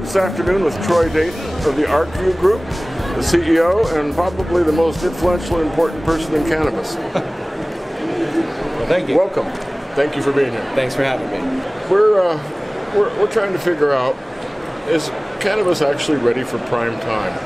Here this afternoon with Troy Dayton of the ArcView Group, the CEO and probably the most influential and important person in cannabis. well, thank you. Welcome. Thank you for being here. Thanks for having me. We're, uh, we're, we're trying to figure out, is cannabis actually ready for prime time?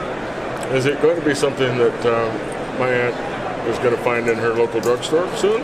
Is it going to be something that uh, my aunt is going to find in her local drugstore soon?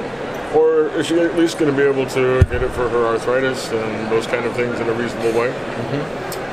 Or is she at least going to be able to get it for her arthritis and those kind of things in a reasonable way? Mm-hmm.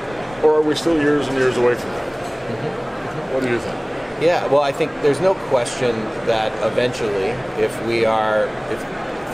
Or are we still years and years away from that? Mm-hmm. What do you think? Yeah, well, I think there's no question that eventually, if we are, if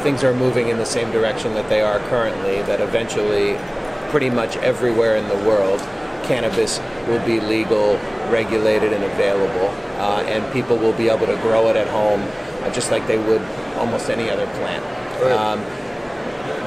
things are moving in the same direction that they are currently, that eventually, pretty much everywhere in the world, cannabis will be legal, regulated, and available, uh, and people will be able to grow it at home, uh, just like they would almost any other plant. Right. Um,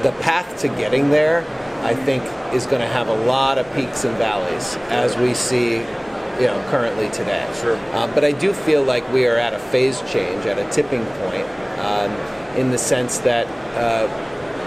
the path to getting there I think is going to have a lot of peaks and valleys as we see you know currently today. Sure. Uh, but I do feel like we are at a phase change, at a tipping point, um, in the sense that uh,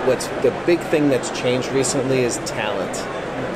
what's the big thing that's changed recently is talent.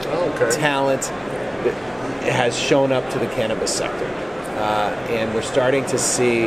okay. Talent has shown up to the cannabis sector, uh, and we're starting to see,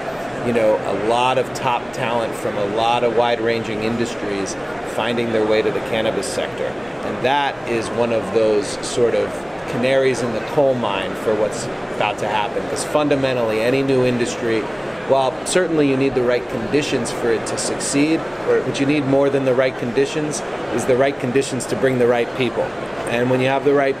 you know, a lot of top talent from a lot of wide-ranging industries finding their way to the cannabis sector. And that is one of those sort of canaries in the coal mine for what's about to happen. Because fundamentally, any new industry, while certainly you need the right conditions for it to succeed, what you need more than the right conditions is the right conditions to bring the right people. And when you have the right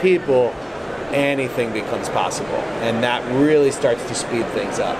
people, anything becomes possible. And that really starts to speed things up.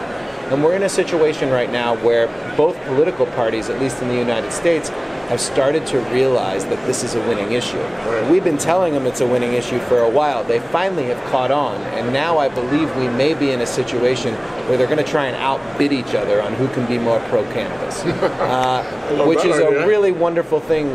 And we're in a situation right now where both political parties, at least in the United States, have started to realize that this is a winning issue. Right. We've been telling them it's a winning issue for a while. They finally have caught on, and now I believe we may be in a situation where they're going to try and outbid each other on who can be more pro cannabis, uh, which is idea. a really wonderful thing.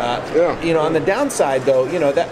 Uh, yeah. You know, on the downside, though, you know that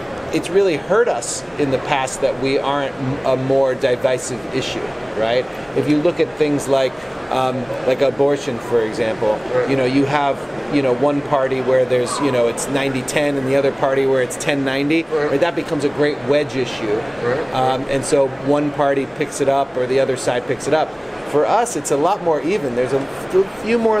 it's really hurt us in the past that we aren't a more divisive issue, right? If you look at things like um, like abortion, for example, you know, you have you know one party where there's you know it's 90-10 and the other party where it's 10-90 right. that becomes a great wedge issue right. um, and so one party picks it up or the other side picks it up for us it's a lot more even there's a few more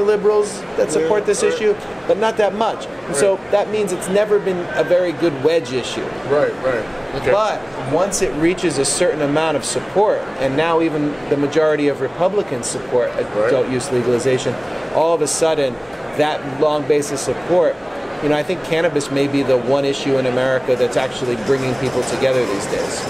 liberals that support this right. issue but not that much and so that means it's never been a very good wedge issue right right okay. but once it reaches a certain amount of support and now even the majority of republicans support adult use legalization all of a sudden that long base of support, you know, I think cannabis may be the one issue in America that's actually bringing people together these days.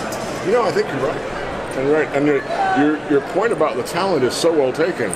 You know, I think you're right. And right, and your, your, your point about the talent is so well taken.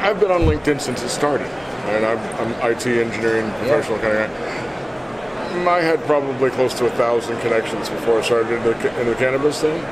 I've been on LinkedIn since it started, and I'm, I'm IT engineering professional yeah. kind of guy. I had probably close to a thousand connections before I started in the, in the cannabis thing.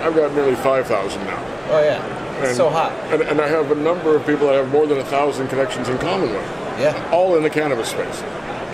I've got nearly five thousand now. Oh yeah. And, so hot. And, and, I have a number of people that have more than a thousand connections in common with. Yeah. All in the cannabis space.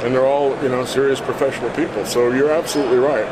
And they're all, you know, serious professional people. So you're absolutely right.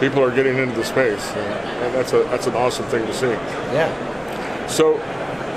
People are getting into the space. And that's a that's an awesome thing to see. Yeah. So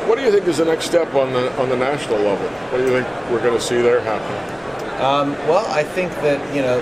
what do you think is the next step on the on the national level? What do you think we're going to see there happen? Um, well, I think that you know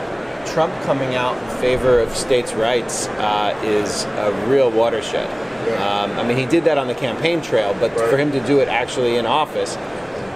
Trump coming out in favor of states' rights uh, is a real watershed. Um, I mean, he did that on the campaign trail, but right. for him to do it actually in office,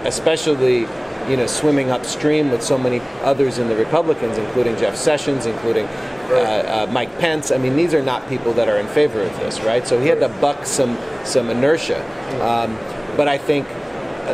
especially you know swimming upstream with so many others in the Republicans, including Jeff Sessions, including uh, uh, Mike Pence. I mean, these are not people that are in favor of this, right? So he had to buck some some inertia. Um, but I think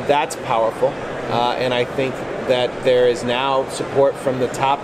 that's powerful, uh, and I think that there is now support from the top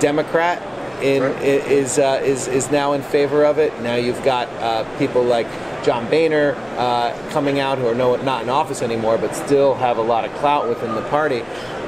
Democrat in, right. is uh, is is now in favor of it. Now you've got uh, people like John Boehner uh, coming out who are no, not in office anymore, but still have a lot of clout within the party.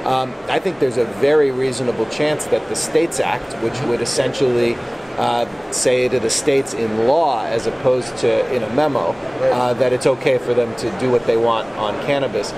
Um, I think there's a very reasonable chance that the States Act, which would essentially uh, say to the states in law as opposed to in a memo uh, that it's okay for them to do what they want on cannabis,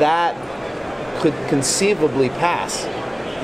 that could conceivably pass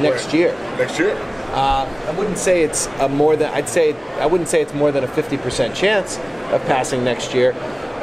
next year. Next year. Uh, I wouldn't say it's a more than I'd say I wouldn't say it's more than a 50% chance of passing next year,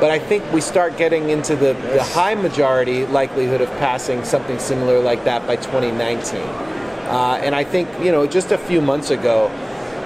but I think we start getting into the, the high majority likelihood of passing something similar like that by 2019. Uh, and I think you know just a few months ago,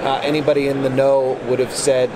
uh, anybody in the know would have said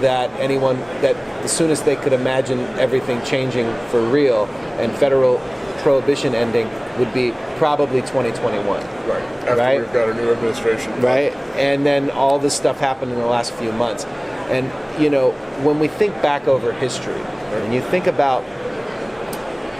that anyone that the soonest they could imagine everything changing for real and federal prohibition ending would be probably 2021. Right. After Right. we've got a new administration. Right? And then all this stuff happened in the last few months. And, you know, when we think back over history, and you think about,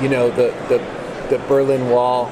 you know, the, the, the Berlin Wall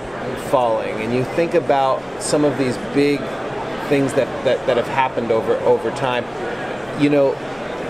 falling, and you think about some of these big things that, that, that have happened over, over time, you know,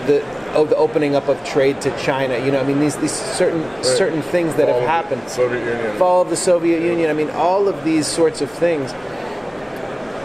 the, oh, the opening up of trade to China, you know, I mean, these, these certain, certain things that Fall have happened Soviet Union. fall of the Soviet Union. I mean, all of these sorts of things,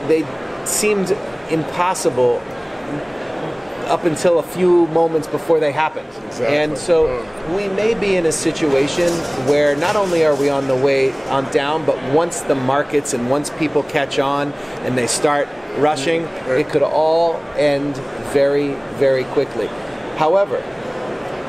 they seemed impossible up until a few moments before they happened. Exactly. And so Uh. we may be in a situation where not only are we on the way on down, but once the markets and once people catch on and they start rushing, Right. it could all end very, very quickly. However,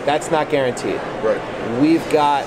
that's not guaranteed Right. we've got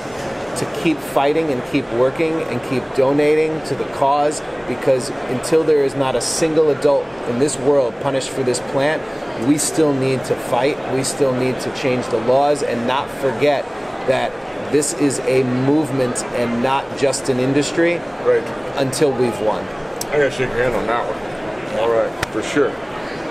to keep fighting and keep working and keep donating to the cause because until there is not a single adult in this world punished for this plant, we still need to fight. We still need to change the laws and not forget that this is a movement and not just an industry Right. until we've won. I gotta shake your hand on that one. All right, for sure.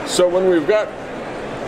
So when we've got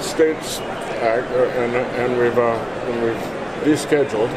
states act uh, and and we've uh, and we've descheduled,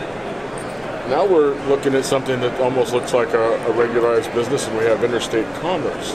now we're looking at something that almost looks like a, a regularized business, and we have interstate commerce.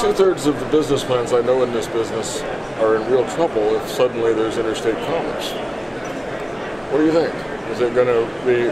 Two thirds of the business plans I know in this business are in real trouble if suddenly there's interstate commerce. What do you think? Is it going to be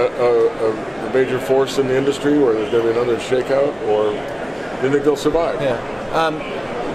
a, a, a major force in the industry where there's going to be another shakeout, or do you think they'll survive? Yeah. Um,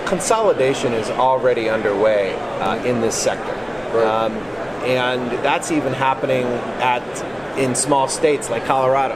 consolidation is already underway uh, in this sector. Right. Um, and that's even happening at in small states like Colorado,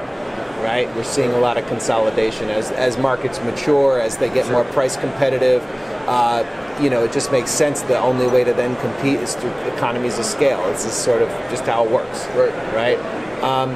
right? We're seeing a lot of consolidation as, as markets mature, as they get more price competitive. Uh, you know, it just makes sense. The only way to then compete is through economies of scale. This is sort of just how it works, Right. Right. Um,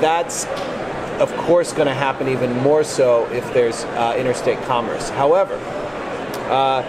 that's of course going to happen even more so if there's uh, interstate commerce. However, uh,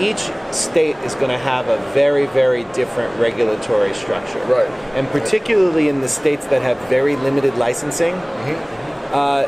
each state is going to have a very, very different regulatory structure. Right. And particularly in the states that have very limited licensing, uh,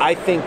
I think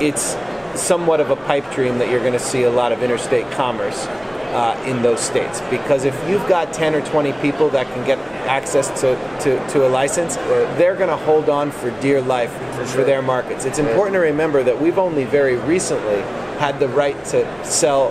it's somewhat of a pipe dream that you're going to see a lot of interstate commerce uh, in those states. Because if you've got 10 or 20 people that can get access to, to, to a license, Right. they're going to hold on for dear life for, sure. their markets. It's important to remember that we've only very recently had the right to sell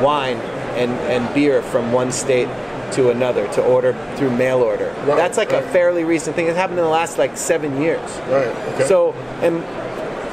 wine and, and beer from one state to another to order through mail order. Right, That's like a fairly recent thing. It happened in the last like seven years. Right. Okay. So, and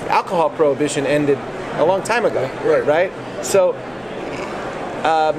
alcohol prohibition ended a long time ago, Right. Right. So, um,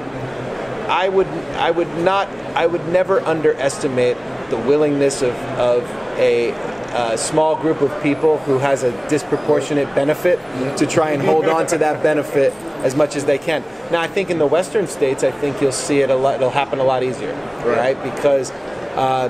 I would, I would not, I would never underestimate the willingness of, of a, uh small group of people who has a disproportionate benefit to try and hold on to that benefit as much as they can. Now, I think in the western states, I think you'll see it a lot. It'll happen a lot easier, Right. right? Because uh,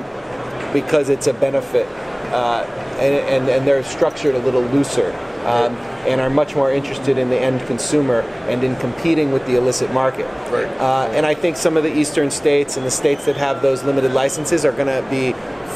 because it's a benefit, uh, and, and, and they're structured a little looser, um, and are much more interested in the end consumer and in competing with the illicit market. Right. Uh, and I think some of the eastern states and the states that have those limited licenses are going to be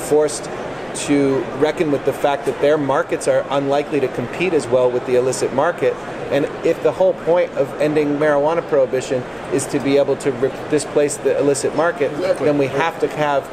forced to reckon with the fact that their markets are unlikely to compete as well with the illicit market. And if the whole point of ending marijuana prohibition is to be able to re- displace the illicit market, Exactly. then we have to have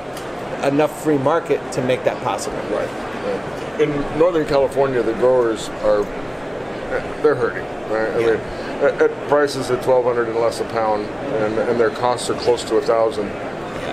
enough free market to make that possible. Right. right. In Northern California, the growers are they're hurting. Right. I mean, at, at prices at twelve hundred and less a pound, and, and their costs are close to a thousand.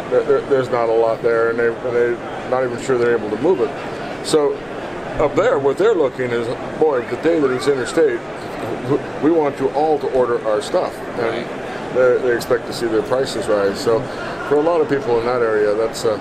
There, there- there's not a lot there, and they and they're not even sure they're able to move it. So up there, what they're looking is, boy, the day that it's interstate, we want you all to order our stuff, and they, they expect to see their prices rise. So for a lot of people in that area, that's a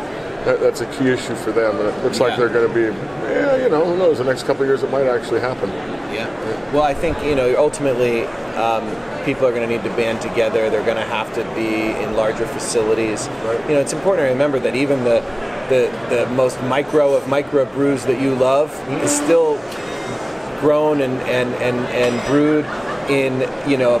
that, that's a key issue for them, and it looks like they're going to be, yeah, you know, who knows? The next couple of years, it might actually happen. Yeah. Well, I think you know ultimately um, people are going to need to band together. They're going to have to be in larger facilities. Right. You know, it's important to remember that even the the, the most micro of micro brews that you love is mm-hmm. still grown and, and, and, and brewed in you know a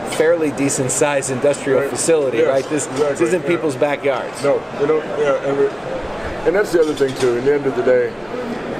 fairly decent sized industrial Right. facility, Yes, right? This, exactly, this isn't yeah. people's backyards. No, you know, yeah, and, and that's the other thing too. In the end of the day,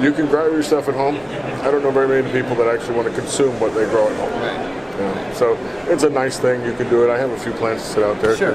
you can grow your stuff at home. I don't know very many people that actually want to consume what they grow at home. Yeah. So it's a nice thing. You can do it. I have a few plants that sit out there. Sure.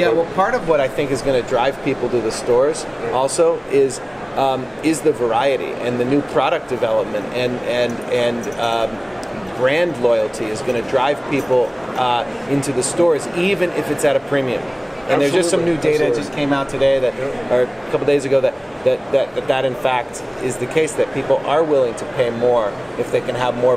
Yeah, well, part of what I think is going to drive people to the stores also is um, is the variety and the new product development and and and um, brand loyalty is going to drive people uh, into the stores, even if it's at a premium. And there's just some new Absolutely, data that just came out today that, or a couple days ago, that that, that that that in fact is the case that people are willing to pay more if they can have more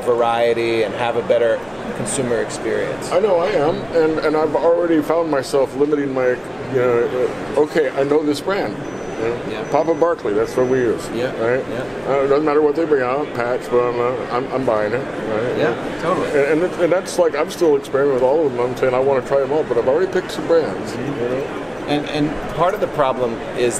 variety and have a better consumer experience. I know I am, and, and I've already found myself limiting my, you know, uh, okay, I know this brand. You know? Yeah. Papa Barkley, that's what we use. Yeah, Right? yeah. Uh, it doesn't matter what they bring out, patch, but I'm, uh, I'm, I'm buying it. Right? Yeah, totally. And, and, it- and that's like, I'm still experimenting with all of them. I'm saying I want to try them all, but I've already picked some brands. You know? And, and part of the problem is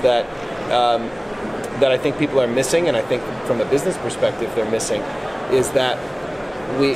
that um, that I think people are missing, and I think from a business perspective they're missing, is that we,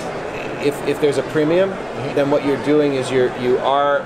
if, if there's a premium, then what you're doing is you're you are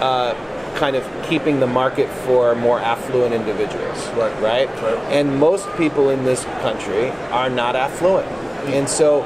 uh, kind of keeping the market for more affluent individuals, Right. right? Right. And most people in this country are not affluent, and so.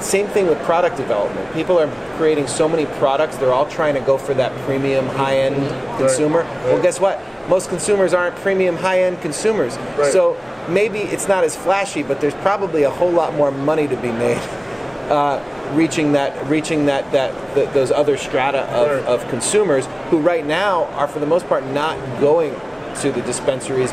Same thing with product development. People are creating so many products, they're all trying to go for that premium, high end consumer. Well, right. guess what? Most consumers aren't premium, high end consumers. Right. So maybe it's not as flashy, but there's probably a whole lot more money to be made uh, reaching that, reaching that, that th- those other strata of, Right. of consumers who right now are, for the most part, not going to the dispensaries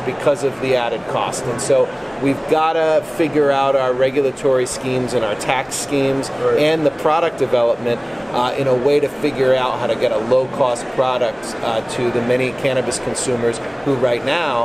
because of the added cost. And so we've got to figure out our regulatory schemes and our tax schemes Right. and the product development uh, in a way to figure out how to get a low cost product uh, to the many cannabis consumers who right now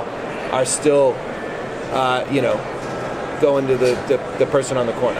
are still, uh, you know, going to the, the, the person on the corner.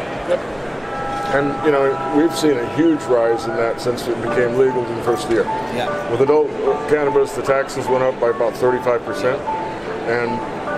And, you know, we've seen a huge rise in that since it became legal in the first year. Yeah. With adult cannabis, the taxes went up by about 35%. And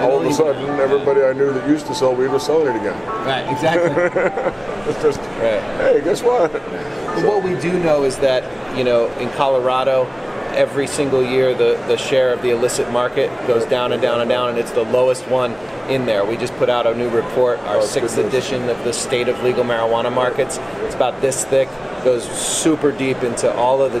all of a sudden, everybody I knew that used to sell weed was selling it again. Right, exactly. It's just, right. hey, guess what? But what we do know is that, you know, in Colorado, every single year the, the share of the illicit market goes down and down and down, and it's the lowest one in there. We just put out a new report, our Oh, sixth goodness. edition of the state of legal marijuana markets. It's about this thick, goes super deep into all of the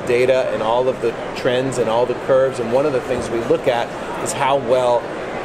data and all of the trends and all the curves. And one of the things we look at is how well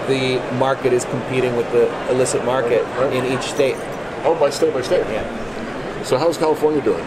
the market is competing with the illicit market Right. in each state. Oh, by state by state. Yeah. So how's California doing?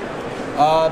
Uh,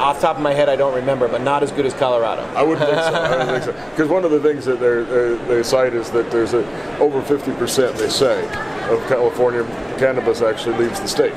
Off the top of my head, I don't remember, but not as good as Colorado. I wouldn't think so. I don't think so. Because one of the things that they're, they they cite is that there's a over 50%, they say, of California cannabis actually leaves the state.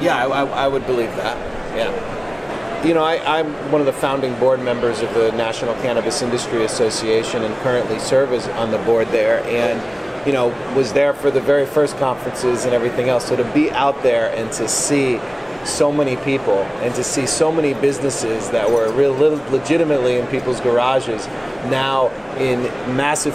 Yeah, I, I, I would believe that. Yeah. You know, I, I'm one of the founding board members of the National Cannabis Industry Association and currently serve as on the board there. And, you know, was there for the very first conferences and everything else. So to be out there and to see so many people and to see so many businesses that were real legitimately in people's garages now in massive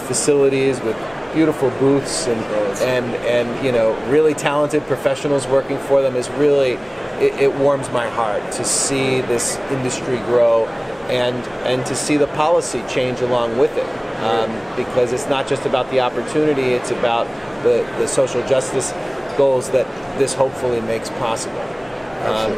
facilities with beautiful booths and and and you know really talented professionals working for them is really it, it warms my heart to see this industry grow and and to see the policy change along with it. Um, because it's not just about the opportunity it's about the, the social justice goals that this hopefully makes possible um,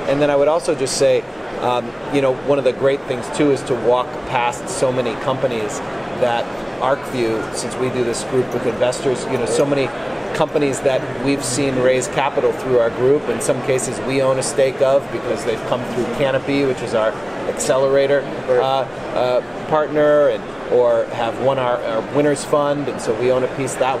and then I would also just say, um, you know, one of the great things too is to walk past so many companies that ArcView, since we do this group with investors, you know, so many companies that we've seen raise capital through our group. In some cases, we own a stake of because they've come through Canopy, which is our accelerator uh, uh, partner, and or have won our, our winners fund, and so we own a piece that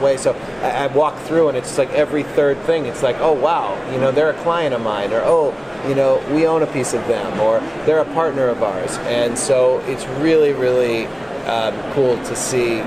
way. So I, I walk through, and it's like every third thing. It's like, oh wow, you know, they're a client of mine, or oh, you know, we own a piece of them, or they're a partner of ours, and so it's really, really um, cool to see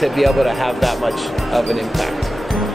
to be able to have that much of an impact.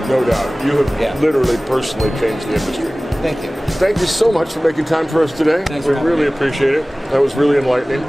No doubt. You have Yeah. literally personally changed the industry. Thank you. Thank you so much for making time for us today. Thanks we really me. appreciate it. That was really enlightening.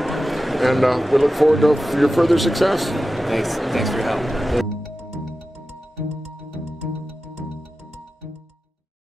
And uh, we look forward to your further success. Thanks. Thanks for your help.